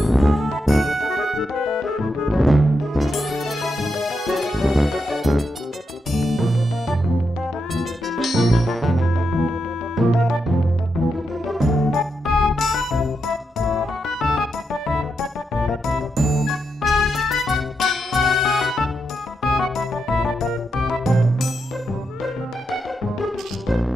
you.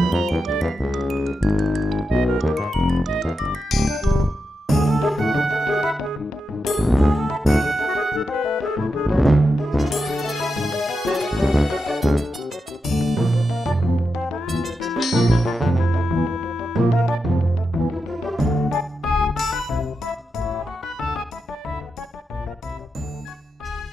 Thank